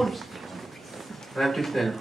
pour lui. Madame Tuxnel.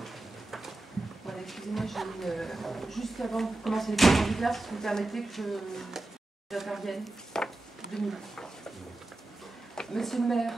Voilà, excusez-moi, j'ai euh, juste avant de commencer les questions du clair, si vous me permettez que je- j'intervienne. Deux minutes. Monsieur le maire,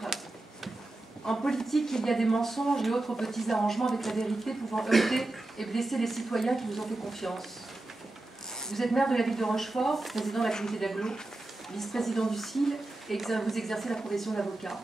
en politique, il y a des mensonges et autres petits arrangements avec la vérité pouvant heurter et blesser les citoyens qui vous ont fait confiance. Vous êtes maire de la ville de Rochefort, président de la communauté d'Aglo, vice-président du CIL et vous exercez la profession d'avocat.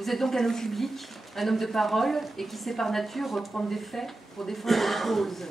Vous êtes donc un homme public, un homme de parole et qui sait par nature reprendre des faits pour défendre des causes.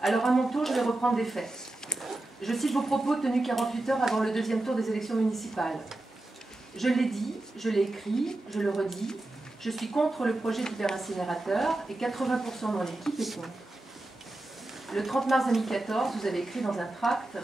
Alors à mon tour, je vais reprendre des faits. Je cite vos propos tenus 48 heures avant le deuxième tour des élections municipales. Je l'ai dit, je l'ai écrit, je le redis, je suis contre le projet d'hyper-incinérateur et 80% de mon équipe est contre. Le 30 mars 2014, vous avez écrit dans un tract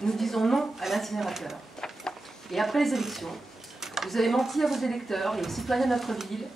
Nous disons non à l'incinérateur. Et après les élections, vous avez menti à vos électeurs et aux citoyens de notre ville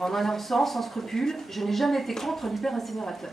en annonçant sans scrupule Je n'ai jamais été contre l'hyper-incinérateur.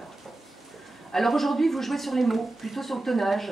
Alors aujourd'hui, vous jouez sur les mots, plutôt sur le tonnage,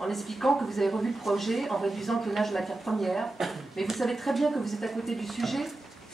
en expliquant que vous avez revu le projet en réduisant le tonnage de matières premières, mais vous savez très bien que vous êtes à côté du sujet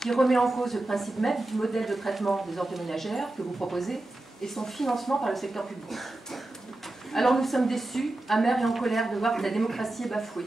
qui remet en cause le principe même du modèle de traitement des ordures ménagères que vous proposez et son financement par le secteur public. Alors nous sommes déçus, amers et en colère de voir que la démocratie est bafouée.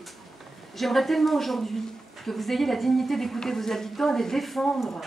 J'aimerais tellement aujourd'hui que vous ayez la dignité d'écouter vos habitants et les défendre,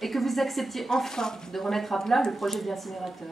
et que vous acceptiez enfin de remettre à plat le projet de l'incinérateur.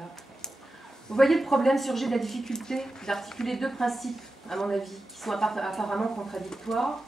Vous voyez le problème surgit de la difficulté d'articuler deux principes, à mon avis, qui sont appar- apparemment contradictoires.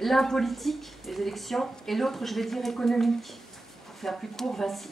L'un politique, les élections, et l'autre, je vais dire, économique. Pour faire plus court, Vinci.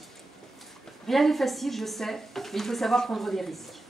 Rien n'est facile, je sais, mais il faut savoir prendre des risques.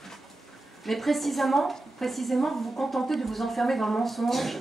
Mais précisément, précisément, vous vous contentez de vous enfermer dans le mensonge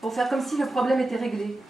pour faire comme si le problème était réglé.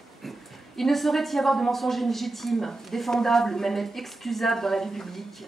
Il ne saurait y avoir de mensonges légitimes, défendables ou même excusables dans la vie publique.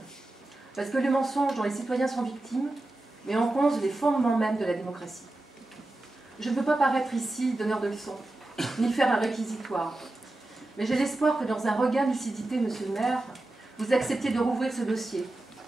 Parce que le mensonge dont les citoyens sont victimes met en cause les fondements même de la démocratie. Je ne veux pas paraître ici donneur de leçons, ni faire un réquisitoire. Mais j'ai l'espoir que dans un regain de lucidité, monsieur le maire, vous acceptiez de rouvrir ce dossier,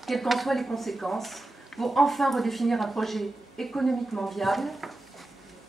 quelles qu'en soient les conséquences, pour enfin redéfinir un projet économiquement viable,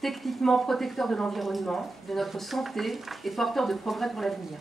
techniquement protecteur de l'environnement, de notre santé et porteur de progrès pour l'avenir.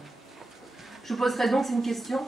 Je vous poserai donc une question.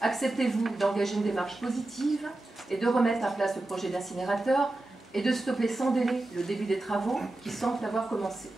Acceptez-vous d'engager une démarche positive et de remettre à place le projet d'incinérateur et de stopper sans délai le début des travaux qui semblent avoir commencé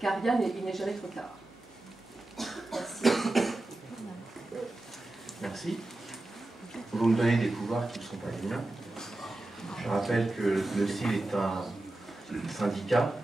Car rien n'est jamais trop tard. Merci. Merci. Vous me donnez des pouvoirs qui ne sont pas les miens. Je rappelle que le CIL est un syndicat,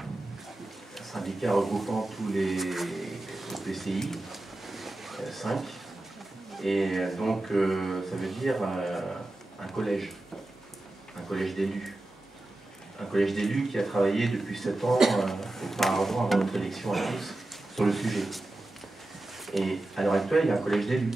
syndicat regroupant tous les PCI, 5. Et euh, donc, euh, ça veut dire euh, un collège, un collège d'élus. Un collège d'élus qui a travaillé depuis 7 ans euh, auparavant, avant notre élection à tous, sur le sujet. Et à l'heure actuelle, il y a un collège d'élus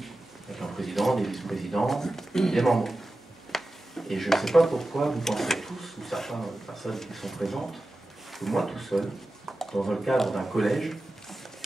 avec un président, des vice-présidents, des membres. Et je ne sais pas pourquoi vous pensez tous, ou certaines personnes qui sont présentes, que moi tout seul, dans le cadre d'un collège,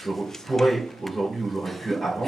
je pourrais aujourd'hui, ou j'aurais pu avant,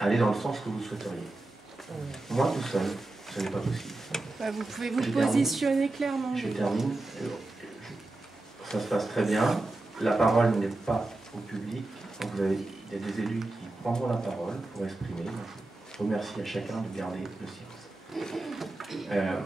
aller dans le sens que vous souhaiteriez. Moi tout seul, ce n'est pas possible. Bah, vous pouvez vous Je termine. positionner clairement. Je termine. Euh, Ça se passe très bien. La parole n'est pas au public. Donc vous avez, il y a des élus qui prendront la parole pour exprimer. Je remercie à chacun de garder le silence. Euh,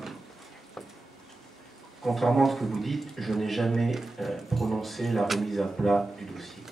contrairement à ce que vous dites, je n'ai jamais euh, prononcé la remise à plat du dossier.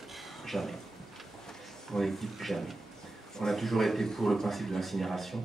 Jamais. Mon équipe, jamais. On a toujours été pour le principe de l'incinération,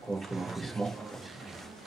contre l'enfouissement.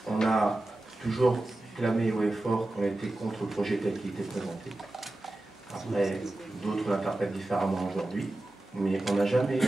On a toujours clamé haut et fort qu'on était contre le projet tel qu'il était présenté. Après, d'autres l'interprètent différemment aujourd'hui, mais on n'a jamais,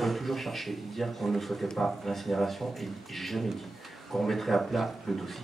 on a toujours cherché à dire qu'on ne souhaitait pas l'incinération et jamais dit qu'on remettrait à plat le dossier.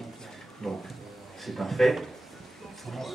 Donc, c'est un fait.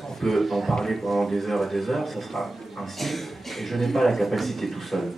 On peut en parler pendant des heures et des heures, ça sera ainsi. Et je n'ai pas la capacité tout seul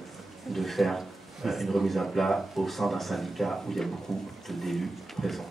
de faire euh, une remise à plat au sein d'un syndicat où il y a beaucoup de d'élus présents.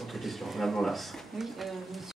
Autre question, Madame. Oui, euh,